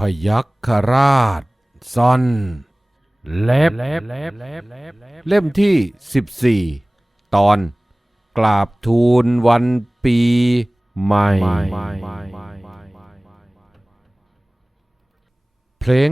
พยัคฆราชซ่อนเล็บเล่มที่ 14 ตอน กราบทูลวันปีใหม่ เพลง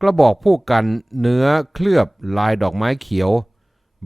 กระบอกผู้กันเนื้อเคลือบลายดอกไม้เขียว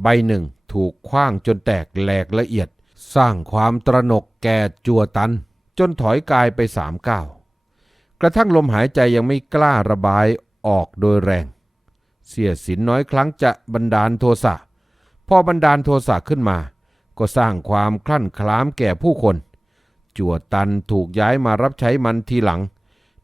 ใบหนึ่งถูกคว้างจนแตกแหลกละเอียด สร้างความตระหนกแก่จัวตัน จนถอยกายไปสามก้าว กระทั่งลมหายใจยังไม่กล้าระบายออกโดยแรง เสียสินน้อยครั้งจะบันดาลโทสะพอบันดาลโทสะขึ้นมา ก็สร้างความคลั่นคล้ามแก่ผู้คนจั่วตันถูกย้ายมารับใช้มันทีหลัง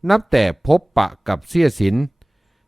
นับแต่พบปะกับเสียสิน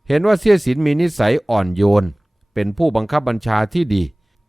เห็นว่าเสียสินมีนิสัยอ่อนโยน เป็นผู้บังคับบัญชาที่ดี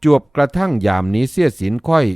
จวบกระทั่งยามนี้เสียสินค่อย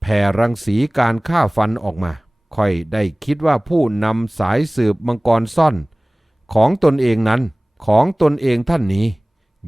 แผ่รังสีการฆ่าฟันออกมา ค่อยได้คิดว่าผู้นำสายสืบมังกรซ่อน ของตนเองนั้นของตนเองท่านนี้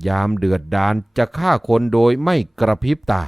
ยามเดือดดานจะฆ่าคนโดยไม่กระพริบตา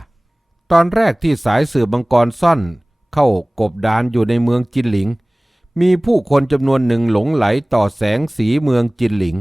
ตอนแรกที่สายสืบมังกรซ่อน เข้ากบดานอยู่ในเมืองจินหลิง มีผู้คนจำนวนหนึ่งหลงไหลต่อแสงสีเมืองจินหลิง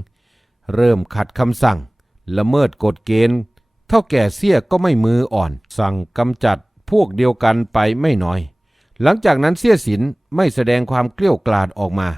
เริ่มขัดคำสั่ง ละเมิดกฎเกณฑ์ เท่าแก่เสี้ยก็ไม่มืออ่อน สั่งกำจัดพวกเดียวกันไปไม่น้อย หลังจากนั้นเสี้ยสินไม่แสดงความเกลี้ยวกล่อดออกมา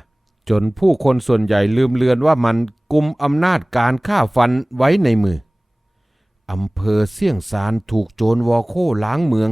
จนผู้คนส่วนใหญ่ลืมเลือนว่ามันกุมอำนาจการฆ่าฟันไว้ในมืออำเภอเสี่ยงซานถูกโจรวอโคล้างเมือง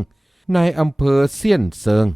ในอำเภอเซี่ยนเซิง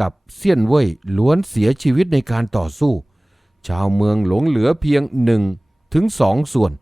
กับเซี่ยนเว่ยล้วนเสียชีวิตในการต่อสู้ ชาวเมืองหลงเหลือเพียงหนึ่งถึงสองส่วน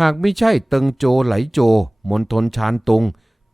หากไม่ใช่เติงโจไหลโจมณฑลชานตง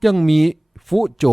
ยังมีฟุโจ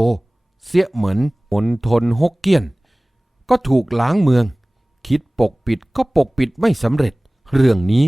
เสียเหมือน มณฑลฮกเกี้ยน ก็ถูกล้างเมือง คิดปกปิดก็ปกปิดไม่สำเร็จ เรื่องนี้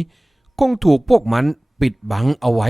คงถูกพวกมันปิดบังเอาไว้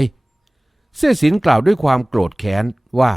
เสี่ยสินกล่าวด้วยความโกรธแค้นว่า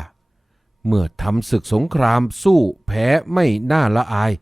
เมื่อทำศึกสงครามสู้แพ้ไม่น่าละอาย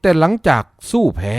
แต่หลังจากสู้แพ้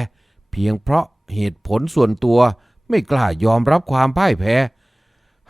เพียงเพราะเหตุผลส่วนตัวไม่กล้ายอมรับความพ่ายแพ้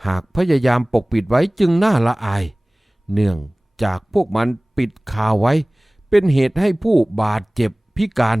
หากพยายามปกปิดไว้จึงน่าละอาย เนื่อง จากพวกมันปิดข่าวไว้ เป็นเหตุให้ผู้บาดเจ็บพิการ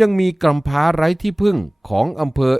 ยังมีกำพร้าไร้ที่พึ่งของอำเภอ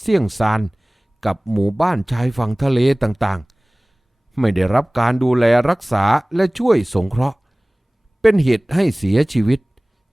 เสี่ยงซานกับหมู่บ้านชายฝั่งทะเลต่างๆ ไม่ได้รับการดูแลรักษาและช่วยสงเคราะห์ เป็นเหตุให้เสียชีวิต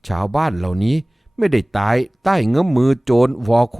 ชาวบ้านเหล่านี้ไม่ได้ตายใต้เงื้อมมือโจรวอโค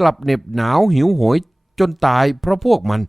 กลับเหน็บหนาวหิวโหยจนตายเพราะพวกมัน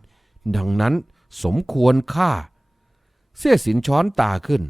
ดังนั้นสมควรฆ่า เสี้ยสินช้อนตาขึ้น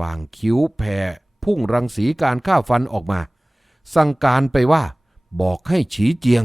วางคิ้วแผ่พุ่งรังสีการฆ่าฟันออกมา สั่งการไปว่า บอกให้ฉีเจียง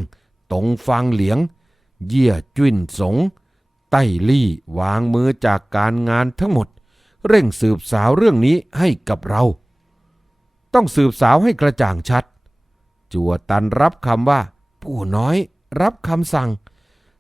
ตรงฟางเหลียง เยี่ยจุ้นสง ไต้ลี่วางมือจากการงานทั้งหมด เร่งสืบสาวเรื่องนี้ให้กับเรา ต้องสืบสาวให้กระจ่างชัด จัวตันรับคำว่า ผู้น้อยรับคำสั่ง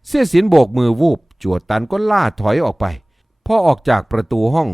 เสี้ยสินโบกมือวูบจัวตันก็ล่าถอยออกไป พอออกจากประตูห้อง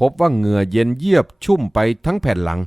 พบว่าเหงื่อเย็นเยียบชุ่มไปทั้งแผ่นหลัง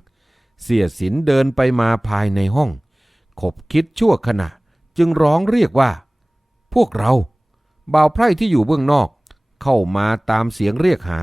เสียสินเดินไปมาภายในห้อง ขบคิดชั่วขณะ จึงร้องเรียกว่า พวกเรา บ่าวไพร่ที่อยู่เบื้องนอก เข้ามาตามเสียงเรียกหา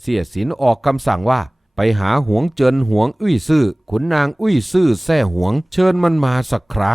เสียสินออกคำสั่งว่าไปหาหวงเจินหวงอุ้ยซื่อขุนนางอุ้ยซื่อแซ่หวง เชิญมันมาสักครา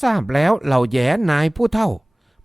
ทราบแล้วเหล่าแย่นายผู้เท่า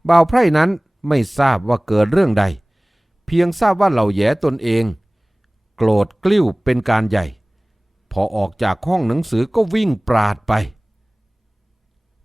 บ่าวไพร่นั้นไม่ทราบว่าเกิดเรื่องใด เพียงทราบว่าเหล่าแย่ตนเอง โกรธกลิ้วเป็นการใหญ่ พอออกจากห้องหนังสือก็วิ่งปราดไป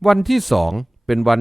วันที่สองเป็นวัน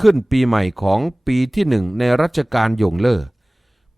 ขึ้นปีใหม่ของปีที่หนึ่งในรัชกาลยงเล่อ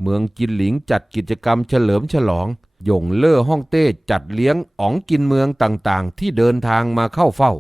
เมืองจินหลิงจัดกิจกรรมเฉลิมฉลองยงเล่อฮ่องเต้จัดเลี้ยงอ๋องกินเมืองต่างๆ ที่เดินทางมาเข้าเฝ้า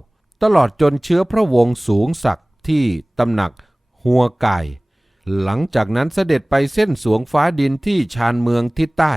ตลอดจนเชื้อพระวงศ์สูงศักดิ์ที่ตำหนักหัวไก่ หลังจากนั้นเสด็จไปเส้นสวงฟ้าดินที่ชานเมืองทิศใต้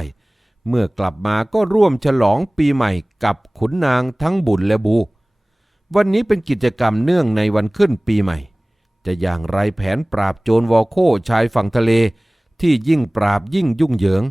เมื่อกลับมาก็ร่วมฉลองปีใหม่กับขุนนางทั้งบุญและบู วันนี้เป็นกิจกรรมเนื่องในวันขึ้นปีใหม่ จะอย่างไรแผนปราบโจรวอโคชายฝั่งทะเล ที่ยิ่งปราบยิ่งยุ่งเหยิง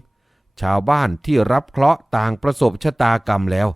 ชาวบ้านที่รับเคราะห์ต่างประสบชะตากรรมแล้ว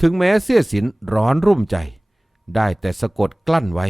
ถึงแม้เสี้ยสินร้อนรุ่มใจ ได้แต่สะกดกลั้นไว้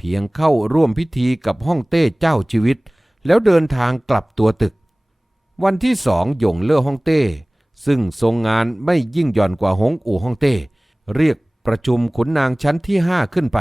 เพียงเข้าร่วมพิธีกับห้องเต้เจ้าชีวิต แล้วเดินทางกลับตัวตึก วันที่สองหยงเล่อฮ่องเต้ ซึ่งทรงงานไม่ยิ่งหย่อนกว่าฮงอู่ฮ่องเต้ เรียกประชุมขุนนางชั้นที่ห้าขึ้นไป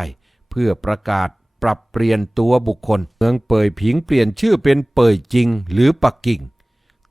เพื่อประกาศปรับเปลี่ยนตัวบุคคล เมืองเป่ยผิงเปลี่ยนชื่อเป็นเป่ยจริงหรือปักกิ่ง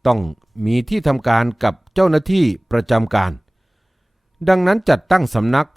ต้องมีที่ทำการกับเจ้าหน้าที่ประจำการ ดังนั้นจัดตั้งสำนัก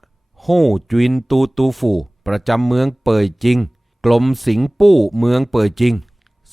โฮจุนตูตูฟู ประจำเมืองเป่ยจริง กลมสิงปู้เมืองเป่ยจริง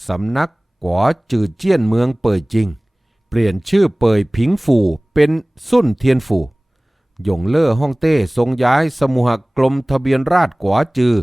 สำนักก๋วจืดเจี้ยนเมืองเป่ยจริง เปลี่ยนชื่อเป่ยผิงฟูเป็นสุ่นเทียนฟูหยงเล่อฮ่องเต้ทรงย้ายสมุหกรมทะเบียนราษฎรก๋วจือ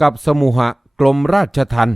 กับสมุหกรมราชทัน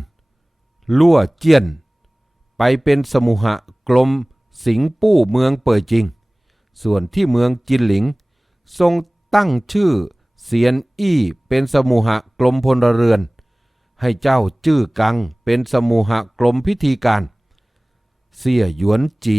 ลั่วเจี้ยน ไปเป็นสมุหกรมสิงปู้เมืองเป่ยจริง ส่วนที่เมืองจินหลิง ทรงตั้งชื่อ เสียนอี้เป็นสมุหกรมพลเรือน ให้เจ้าจื้อกังเป็นสมุหกรมพิธีการ เสี่ยหยวนจี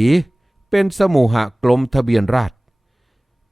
เป็นสมุหกรมทะเบียนราษ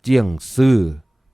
เจียงซื่อ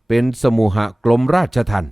เป็นสมุหกรมราชทัน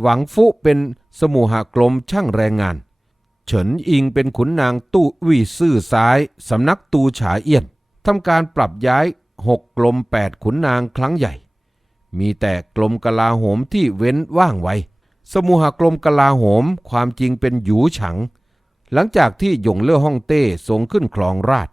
หวังฟุเป็นสมุหกรมช่างแรงงาน เฉินอิงเป็นขุนนางตู้วี่ซื่อซ้ายสำนักตูฉาเอี้ยนทำการปรับย้ายหกกรมแปดขุนนางครั้งใหญ่ มีแต่กรมกลาโหมที่เว้นว่างไว้ สมุหกรมกลาโหมความจริงเป็นหยูฉัง หลังจากที่หยงเล่อฮ่องเต้ทรงขึ้นครองราช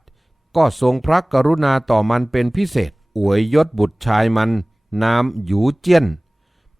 ก็ทรงพระกรุณาต่อมันเป็นพิเศษ อวยยศบุตรชายมันนามหยูเจี้ยน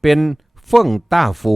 เป็นเฟิ่งต้าฟู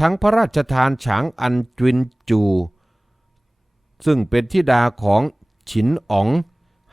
ทั้งพระราชทานฉางอันจวินจู ซึ่งเป็นธิดาของฉินอ๋อง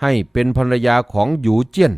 ให้เป็นภรรยาของหยูเจี้ยน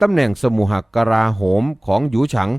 ตำแหน่งสมุหกราโหมของหยูฉัง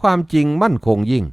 ความจริงมั่นคงยิ่ง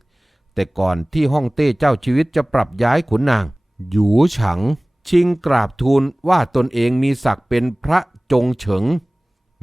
แต่ก่อนที่ฮ่องเต้เจ้าชีวิตจะปรับย้ายขุนนาง หยูฉัง ชิงกราบทูลว่าตนเองมีศักดิ์เป็นพระจงเฉิง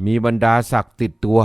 มีบรรดาศักดิ์ติดตัว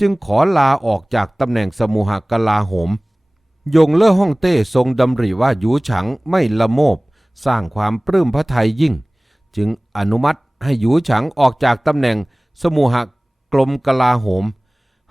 จึงขอลาออกจากตำแหน่งสมุหกลาโหม ยงเล่อฮ่องเต้ทรงดำริว่าหยูฉังไม่ละโมบ สร้างความปลื้มพระไทยยิ่ง จึงอนุมัติให้หยูฉังออกจากตำแหน่งสมุห กรมกลาโหม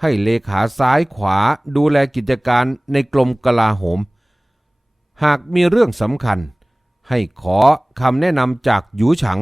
ให้เลขาซ้ายขวาดูแลกิจการในกรมกลาโหม หากมีเรื่องสำคัญ ให้ขอคำแนะนำจากหยูฉัง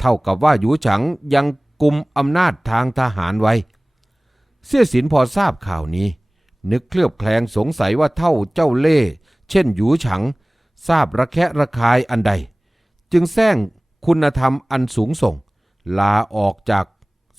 เท่ากับว่าหยูฉังยังกุมอำนาจทางทหารไว้ เสี่ยสินพอทราบข่าวนี้ นึกเคลือบแคลงสงสัยว่าเท่าเจ้าเล่ เช่นหยูฉัง ทราบระแคะระคายอันใด จึงแซงคุณธรรมอันสูงส่ง ลาออกจาก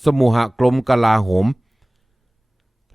สมุหกรมกลาโหม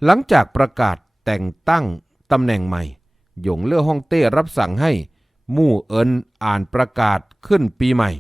หลังจากประกาศแต่งตั้งตำแหน่งใหม่ หยงเล่อฮ่องเต้รับสั่งให้ มู่เอินอ่านประกาศขึ้นปีใหม่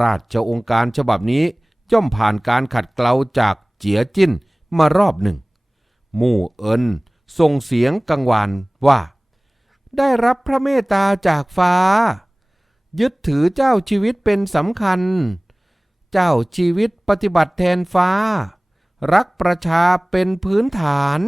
ราชองค์การฉบับนี้ย่อมผ่านการขัดเกลาจากเจียจิ้นมารอบหนึ่ง มู่เอินส่งเสียงกังวานว่า ได้รับพระเมตตาจากฟ้า ยึดถือเจ้าชีวิตเป็นสำคัญ เจ้าชีวิตปฏิบัติแทนฟ้า รักประชาเป็นพื้นฐาน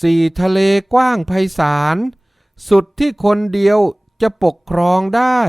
สี่ทะเลกว้างไพศาล สุดที่คนเดียวจะปกครองได้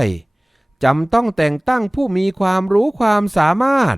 จำต้องแต่งตั้งผู้มีความรู้ความสามารถ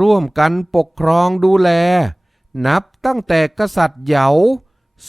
ร่วมกันปกครองดูแล นับตั้งแต่กษัตริย์เหยา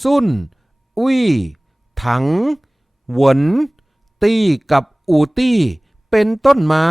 สุ่นอุ้ย ถัง หวน ตี้กับอูตี้ เป็นต้นมา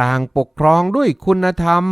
ต่างปกครองด้วยคุณธรรม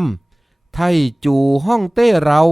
ไทจูห้องเต้เรา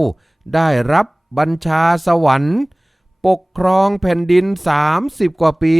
ได้รับบัญชาสวรรค์ ปกครองแผ่นดินสามสิบกว่าปี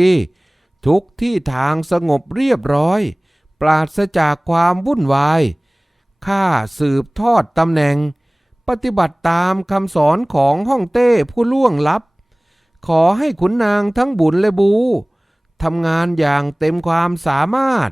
ทุกที่ทางสงบเรียบร้อย ปราศจากความวุ่นวาย ข้าสืบทอดตำแหน่ง ปฏิบัติตามคำสอนของห้องเต้ผู้ล่วงลับ ขอให้ขุนนางทั้งบุญและบูทำงานอย่างเต็มความสามารถ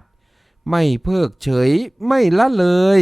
ไม่เพิกเฉย ไม่ละเลย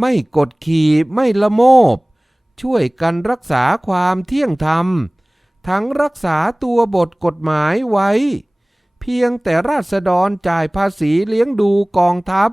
ไม่กดขี่ไม่ละโมบ ช่วยกันรักษาความเที่ยงธรรม ทั้งรักษาตัวบทกฎหมายไว้ เพียงแต่ราษฎรจ่ายภาษีเลี้ยงดูกองทัพ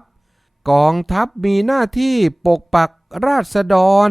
กองทัพมีหน้าที่ปกปักราษฎร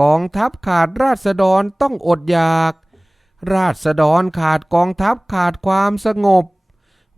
กองทัพขาดราษฎรต้องอดอยาก ราษฎรขาดกองทัพขาดความสงบ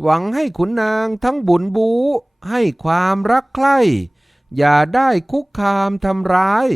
หวังให้ขุนนางทั้งบุญบู ให้ความรักใคร่ อย่าได้คุกคามทำร้าย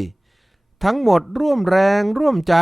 ทั้งหมดร่วมแรงร่วมใจ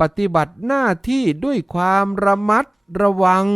ปฏิบัติหน้าที่ด้วยความระมัดระวัง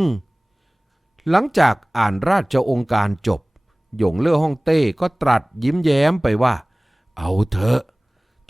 หลังจากอ่านราชองค์การจบ หยงเล่อฮ่องเต้ก็ตรัสยิ้มแย้มไปว่า เอาเถอะ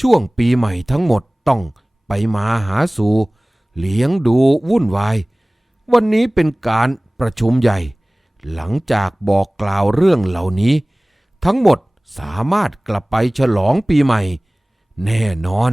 ช่วงปีใหม่ทั้งหมดต้องไปไปมาหาสู่ เลี้ยงดูวุ่นวาย วันนี้เป็นการประชุมใหญ่ หลังจากบอกกล่าวเรื่องเหล่านี้ ทั้งหมดสามารถกลับไปฉลองปีใหม่ แน่นอน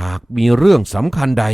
หากมีเรื่องสำคัญใด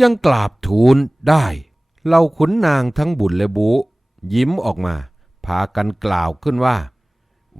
ยังกราบทูลได้เราขุนนางทั้งบุญและบูยิ้มออกมา พากันกล่าวขึ้นว่า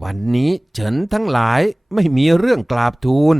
วันนี้เฉินทั้งหลายไม่มีเรื่องกราบทูล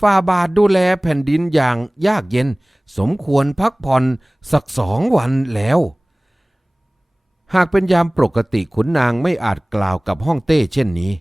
ฝ่าบาทดูแลแผ่นดินอย่างยากเย็น สมควรพักผ่อนสักสองวันแล้ว หากเป็นยามปกติขุนนางไม่อาจกล่าวกับห้องเต้เช่นนี้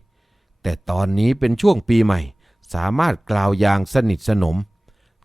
แต่ตอนนี้เป็นช่วงปีใหม่ สามารถกล่าวอย่างสนิทสนม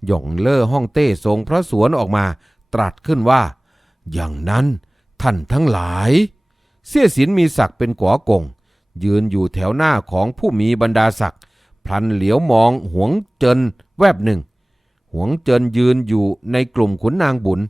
หย่องเล่อห้องเต้ทรงพระสวนออกมา ตรัสขึ้นว่า อย่างนั้นท่านทั้งหลาย เสี่ยสินมีศักดิ์เป็นก๋อกง ยืนอยู่แถวหน้าของผู้มีบรรดาศักดิ์พลันเหลียวมองหวงเจินแวบหนึ่ง หวงเจินยืนอยู่ในกลุ่มขุนนางบุญ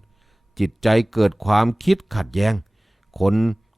จิตใจเกิดความคิดขัดแย้ง คน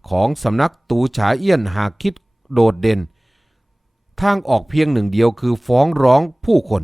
ของสำนักตูฉาเอี้ยนหากคิดโดดเด่น ทางออกเพียงหนึ่งเดียวคือฟ้องร้องผู้คน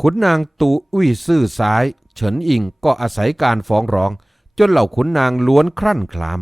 ขุนนางตูอุ้ยซื่อซ้าย เฉินอิงก็อาศัยการฟ้องร้อง จนเหล่าขุนนางล้วนครั่นคลาม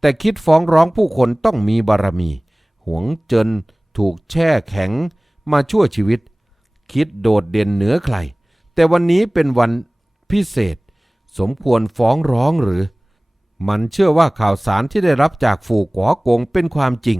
แต่คิดฟ้องร้องผู้คนต้องมีบารมี หวงเจินถูกแช่แข็งมาชั่วชีวิต คิดโดดเด่นเหนือใคร แต่วันนี้เป็นวันพิเศษ สมควรฟ้องร้องหรือ มันเชื่อว่าข่าวสารที่ได้รับจากฝูกัวกงเป็นความจริง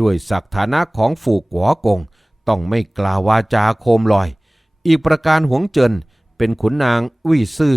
ด้วยศักฐานะของฝูกัวกง ต้องไม่กล่าววาจาโคมลอย อีกประการหวงเจินเป็นขุนนางอุ้ยซื่อ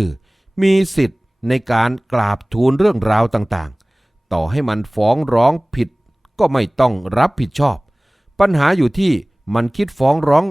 มีสิทธิ์ในการกราบทูลเรื่องราวต่างๆ ต่อให้มันฟ้องร้องผิด ก็ไม่ต้องรับผิดชอบ ปัญหาอยู่ที่มันคิดฟ้องร้อง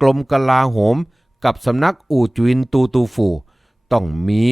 กรมกลาโหมกับสำนักอู่จุนตูตูฟู ต้องมี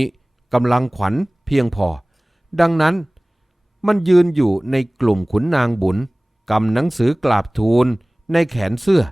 กำลังขวัญเพียงพอ ดังนั้นมันยืนอยู่ในกลุ่มขุนนางบุญกำหนังสือกราบทูลในแขนเสื้อ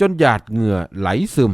จนหยาดเหงื่อไหลซึม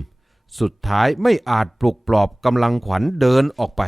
สุดท้ายไม่อาจปลุกปลอบกำลังขวัญเดินออกไป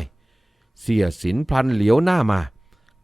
เสียสินพลันเหลียวหน้ามา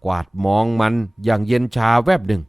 กวาดมองมันอย่างเย็นชาแวบหนึ่ง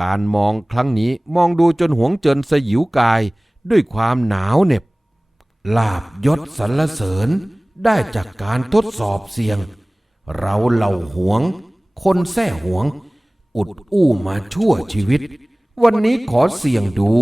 การมองครั้งนี้มองดูจนหวงเจินสยิวกายด้วยความหนาวเหน็บลาบยศสรรเสริญได้จากการทดสอบเสียง เราเหล่าหวง คนแท้หวง อุดอู้มาชั่วชีวิต วันนี้ขอเสี่ยงดู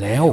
แล้ว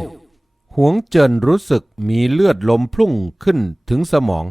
หวงเจินรู้สึกมีเลือดลมพุ่งขึ้นถึงสมอง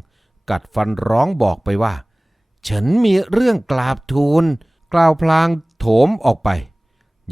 กัดฟันร้องบอกไปว่า ฉันมีเรื่องกราบทูล กล่าวพลางโถมออกไป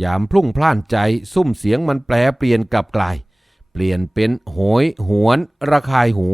ยามพลุ่งพล่านใจซุ่มเสียงมันแปลเปลี่ยนกลับกลาย เปลี่ยนเป็นโหย หวน ระคายหู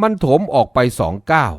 มันโถมออกไปสองก้าว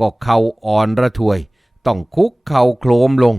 ก็เข่าอ่อนระทวย ต้องคุกเข่าโครมลง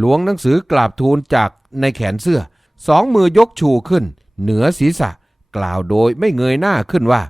ล้วงหนังสือกราบทูลจากในแขนเสื้อ สองมือยกชูขึ้น เหนือศีรษะ กล่าวโดยไม่เงยหน้าขึ้นว่า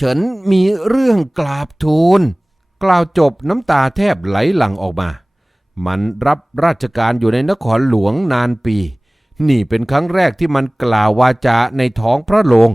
ฉันมีเรื่องกราบทูล กล่าวจบน้ำตาแทบไหลหลั่งออกมา มันรับราชการอยู่ในนครหลวงนานปี นี่เป็นครั้งแรกที่มันกล่าววาจาในท้องพระโรง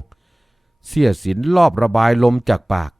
เสียสินรอบระบายลมจากปาก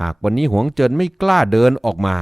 หากวันนี้หวงเจินไม่กล้าเดินออกมา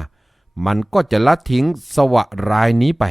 มันก็จะละทิ้งสวะรายนี้ไป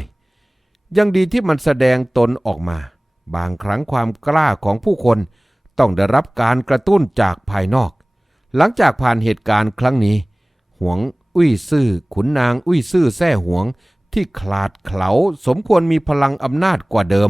ยังดีที่มันแสดงตนออกมา บางครั้งความกล้าของผู้คนต้องได้รับการกระตุ้นจากภายนอก หลังจากผ่านเหตุการณ์ครั้งนี้ หวงอุ้ยซื่อขุนนางอุ้ยซื่อแท่หวงที่ขลาดเขลาสมควรมีพลังอำนาจกว่าเดิม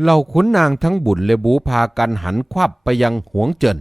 เหล่าขุนนางทั้งบุญและบูพากันหันควับไปยังหวงเจิน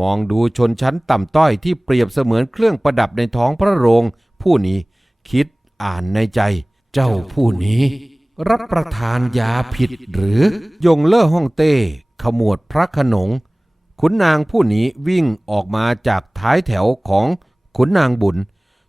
มองดูชนชั้นต่ำต้อยที่เปรียบเสมือนเครื่องประดับในท้องพระโรง ผู้นี้คิดอ่านในใจ เจ้าผู้นี้ รับประทานยาผิดหรือยงเล่อห้องเต้ขมวดพระขนงขุนนางผู้นี้วิ่งออกมาจากท้ายแถวของขุนนางบุญ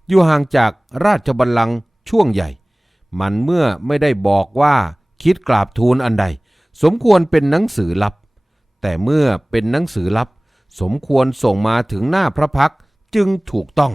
อยู่ห่างจากราชบัลลังก์ช่วงใหญ่ มันเมื่อไม่ได้บอกว่าคิดกราบทูลอันใด สมควรเป็นหนังสือลับ แต่เมื่อเป็นหนังสือลับ สมควรส่งมาถึงหน้าพระพักจึงถูกต้อง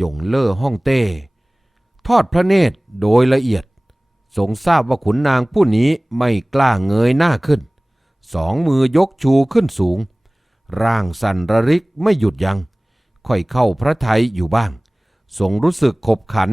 ยงเล่อห้องเต้ ทอดพระเนตรโดยละเอียด ทรงทราบว่าขุนนางผู้นี้ไม่กล้าเงยหน้าขึ้น สองมือยกชูขึ้นสูง ร่างสั่นระริกไม่หยุดยัง้งค่อยเข้าพระไทยอยู่บ้าง ทรงรู้สึกขบขัน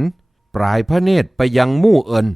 ปลายพระเนตรไปยังมู่เอิน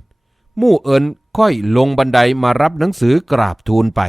มู่เอินค่อยลงบันไดมารับหนังสือกราบทูลไป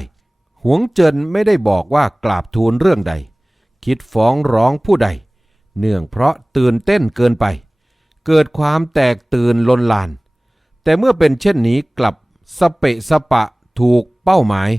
หวงเจินไม่ได้บอกว่ากราบทูลเรื่องใด คิดฟ้องร้องผู้ใด เนื่องเพราะตื่นเต้นเกินไป เกิดความแตกตื่นลนลาน แต่เมื่อเป็นเช่นนี้กลับสเปะสปะถูกเป้าหมาย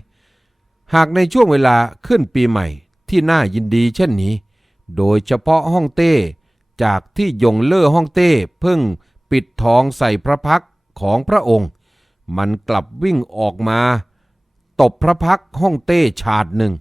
หากในช่วงเวลาขึ้นปีใหม่ที่น่ายินดีเช่นนี้ โดยเฉพาะห้องเต้จากที่ยงเล่อห้องเต้เพิ่งปิดทองใส่พระพักของพระองค์ มันกลับวิ่งออกมา ตบพระพักห้องเต้ฉาดหนึ่ง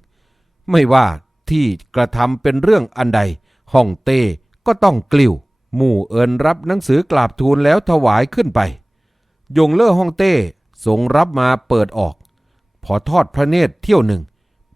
ไม่ว่าที่กระทำเป็นเรื่องอันใดห้องเต้ก็ต้องกลิ้ว หมู่เอินรับหนังสือกราบทูลแล้วถวายขึ้นไป ยงเล่อห้องเต้ทรงรับมาเปิดออก พอทอดพระเนตรเที่ยวหนึ่ง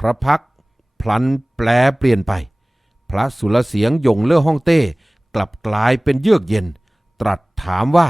พระพักพลันแปลเปลี่ยนไป พระสุรเสียงยงเล่อห้องเต้กลับกลายเป็นเยือกเย็น ตรัสถามว่า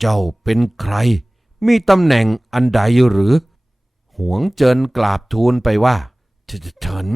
เจ้าเป็นใคร มีตำแหน่งอันใดหรือ หวงเจินกราบทูลไปว่าฉฉฉัน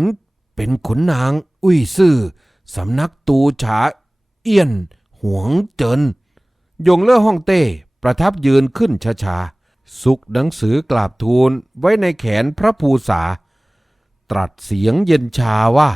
เป็นขุนนาง อุ้ยซื่อสำนักตูฉาเอี้ยน หวงเจินยงเล่อห้องเต้ประทับยืนขึ้นช้าๆสุกหนังสือกราบทูลไว้ในแขนพระภูษา ตรัสเสียงเย็นชาว่า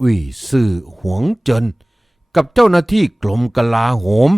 อุ้ยซื่อหวงเจินกับเจ้าหน้าที่กรมกลาโหม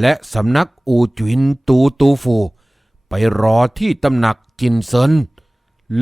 และสำนักอูจวินตูตูฟู ไปรอที่ตำหนัก จินเซิน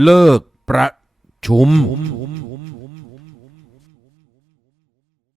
เลิกประชุม